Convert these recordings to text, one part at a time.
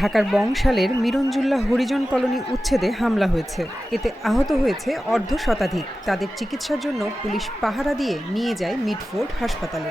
ঢাকার বংশালের মিরঞ্জুল্লাহ হরিজন কলোনি উচ্ছেদে হামলা হয়েছে। এতে আহত হয়েছে অর্ধ শতাধিক। তাদের চিকিৎসার জন্য পুলিশ পাহারা দিয়ে নিয়ে যায় মিডফোর্ড হাসপাতালে।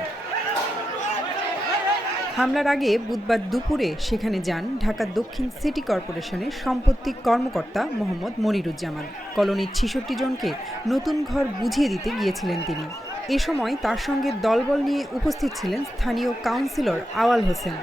হামলার আগে বুধবার দুপুরে সেখানে যান ঢাকা দক্ষিণ সিটি কর্পোরেশনের সম্পত্তি কর্মকর্তা মোহাম্মদ মনিরুজ্জামান। কলোনির ছিষট্টি জনকে নতুন ঘর বুঝিয়ে দিতে গিয়েছিলেন তিনি। এ সময় তার সঙ্গে দলবল নিয়ে উপস্থিত ছিলেন স্থানীয় কাউন্সিলর আওয়াল হোসেন।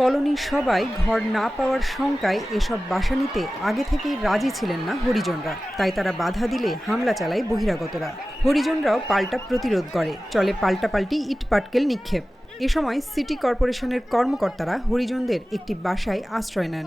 কলোনির সবাই ঘর না পাওয়ার শঙ্কায় এসব বাসা নিতে আগে থেকেই রাজি ছিলেন না হরিজনরা। তাই তারা বাধা দিলে হামলা চালায় বহিরাগতরা। হরিজনরাও পাল্টা প্রতিরোধ করে চলে পাল্টাপাল্টি ইট পাটকেল নিক্ষেপ। এ সময় সিটি কর্পোরেশনের কর্মকর্তারা হরিজনদের একটি বাসায় আশ্রয় নেন।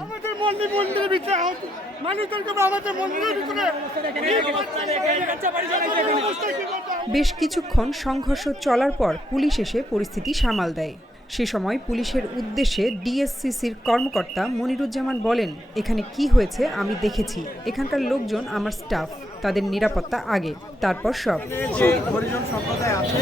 বেশ কিছুক্ষণ সংঘর্ষ চলার পর পুলিশ এসে পরিস্থিতি সামাল দেয়। সে সময় পুলিশের উদ্দেশ্যে ডিএসসিসির কর্মকর্তা মনিরুজ্জামান বলেন এখানে কি হয়েছে আমি দেখেছি। এখানকার লোকজন আমার স্টাফ তাদের নিরাপত্তা আগে তারপর সব। যে হরিজন সম্প্রদায় আছে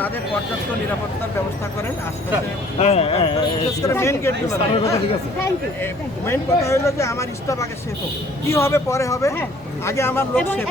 তাদের পর্যাপ্ত নিরাপত্তার ব্যবস্থা করেন আশপাশে বিশেষ মেন গেটগুলো মেন কথা হলো যে আমার স্টাফ আগে সেফ হোক। কি হবে পরে হবে? আগে আমার লোক সেফ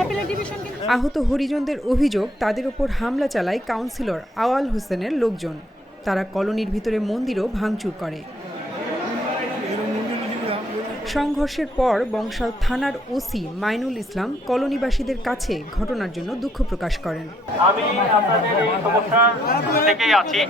আহত হরিজনদের অভিযোগ তাদের ওপর হামলা চালায় কাউন্সিলর আওয়াল হোসেনের লোকজন। তারা কলোনির ভিতরে মন্দিরও ভাঙচুর করে। সংঘর্ষের পর বংশাল থানার ওসি মাইনুল ইসলাম কলোনিবাসীদের কাছে ঘটনার জন্য দুঃখ প্রকাশ করেন। আমি আপনাদের এই সমস্যা থেকেই আছি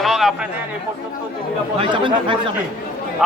এবং আপনাদের এই পর্যন্ত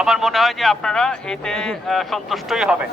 আমার মনে হয় যে আপনারা এতে সন্তুষ্টই হবেন।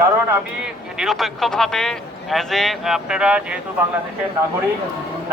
কারণ আমি নিরপেক্ষভাবে অ্যাজ এ আপনারা যেহেতু বাংলাদেশের নাগরিক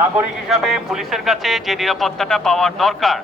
নাগরিক হিসাবে পুলিশের কাছে যে নিরাপত্তাটা পাওয়ার দরকার,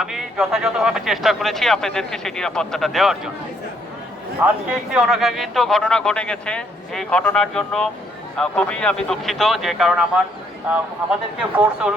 আমি যথাযথভাবে চেষ্টা করেছি আপনাদেরকে সেই নিরাপত্তাটা দেওয়ার জন্য। আজকে একটি অনাকাঙ্ক্ষিত ঘটনা ঘটে গেছে। এই ঘটনার জন্য খুবই আমি দুঃখিত যে কারণ আমার আমাদেরকে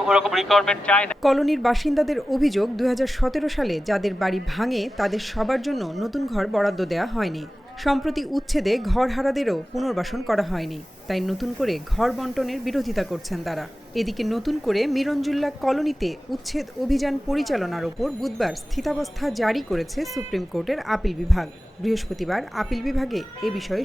ওরকম রিকোয়ারমেন্ট কলোনির বাসিন্দাদের অভিযোগ, দুই হাজার সতেরো সালে যাদের বাড়ি ভাঙে, তাদের সবার জন্য নতুন ঘর বরাদ্দ দেওয়া হয়নি। সম্প্রতি উচ্ছেদে ঘরহারাদেরও পুনর্বাসন করা হয়নি। তাই নতুন করে ঘর বন্টনের বিরোধিতা করছেন তারা। এদিকে নতুন করে মিরঞ্জুল্লাহ কলোনিতে উচ্ছেদ অভিযান পরিচালনার ওপর বুধবার স্থিতাবস্থা জারি করেছে সুপ্রিম কোর্টের আপিল বিভাগ। বৃহস্পতিবার আপিল বিভাগে এ বিষয়ে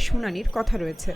শুনানির কথা রয়েছে।